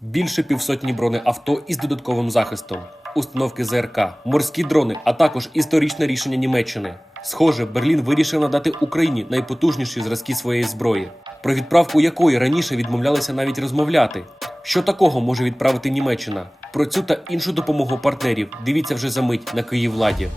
більше півсотні бронеавто із додатковим захистом, установки ЗРК, морські дрони, а також історичне рішення Німеччини. Схоже, Берлін вирішив надати Україні найпотужніші зразки своєї зброї, про відправку якої раніше відмовлялися навіть розмовляти. Що такого може відправити Німеччина? Про цю та іншу допомогу партнерів дивіться вже за мить на Київладі.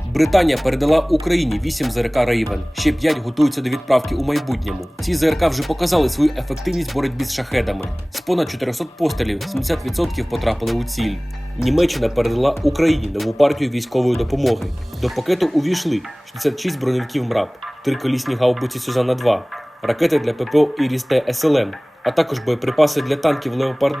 Британія передала Україні 8 ЗРК Рейвен. Ще 5 готуються до відправки у майбутньому. Ці ЗРК вже показали свою ефективність в боротьбі з шахедами. З понад 400 пострілів 70% потрапили у ціль. Німеччина передала Україні нову партію військової допомоги. До пакету увійшли 66 броневиків МРАП, триколісні гаубиці Сюзанна 2, ракети для ППО Іріс-Т СЛМ, а також боєприпаси для танків Леопард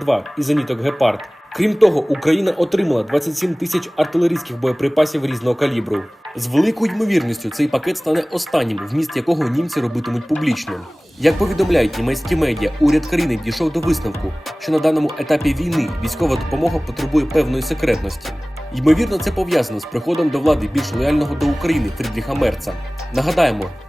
2 і зеніток Гепард. Крім того, Україна отримала 27 тисяч артилерійських боєприпасів різного калібру. З великою ймовірністю цей пакет стане останнім, вміст якого німці робитимуть публічним. Як повідомляють німецькі медіа, уряд країни дійшов до висновку, що на даному етапі війни військова допомога потребує певної секретності. Ймовірно, це пов'язано з приходом до влади більш лояльного до України Фрідріха Мерца. Нагадаємо,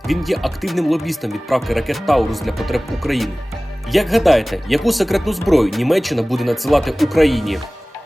він є активним лобістом відправки ракет Таурус для потреб України. Як гадаєте, яку секретну зброю Німеччина буде надсилати Україні?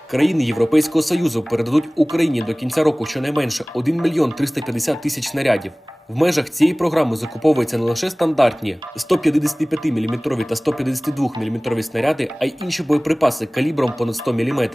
Країни Європейського Союзу передадуть Україні до кінця року щонайменше 1 мільйон 350 тисяч снарядів. В межах цієї програми закуповуються не лише стандартні 155 мм та 152 мм снаряди, а й інші боєприпаси калібром понад 100 мм.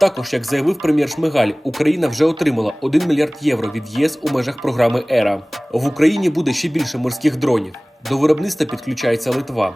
Також, як заявив прем'єр Шмигаль, Україна вже отримала 1 мільярд євро від ЄС у межах програми ЕРА. В Україні буде ще більше морських дронів. До виробництва підключається Литва.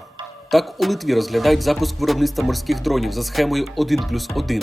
Так у Литві розглядають запуск виробництва морських дронів за схемою 1 плюс 1.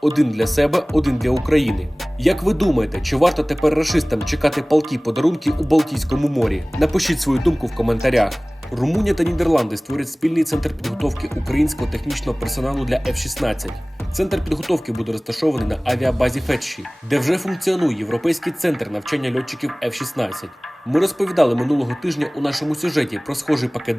Один для себе, один для України. Як ви думаєте, чи варто тепер рашистам чекати палки подарунки у Балтійському морі? Напишіть свою думку в коментарях. Румунія та Нідерланди створять спільний центр підготовки українського технічного персоналу для F-16. Центр підготовки буде розташований на авіабазі Фетші, де вже функціонує європейський центр навчання льотчиків F-16. Ми розповідали минулого тижня у нашому сюжеті про схожий пакет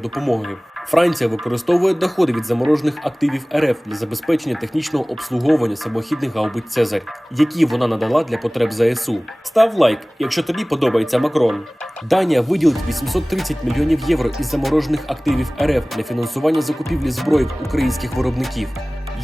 допомоги. Франція використовує доходи від заморожених активів РФ для забезпечення технічного обслуговування самохідних гаубиць Цезарь, які вона надала для потреб ЗСУ. Став лайк, якщо тобі подобається Макрон. Данія виділить 830 мільйонів євро із заморожених активів РФ для фінансування закупівлі зброї українських виробників.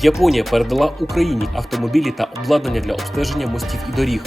Японія передала Україні автомобілі та обладнання для обстеження мостів і доріг.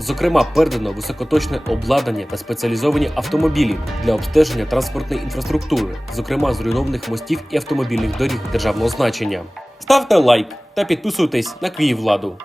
Зокрема, передано високоточне обладнання та спеціалізовані автомобілі для обстеження транспортної інфраструктури, зокрема зруйнованих мостів і автомобільних доріг державного значення. Ставте лайк та підписуйтесь на Київладу.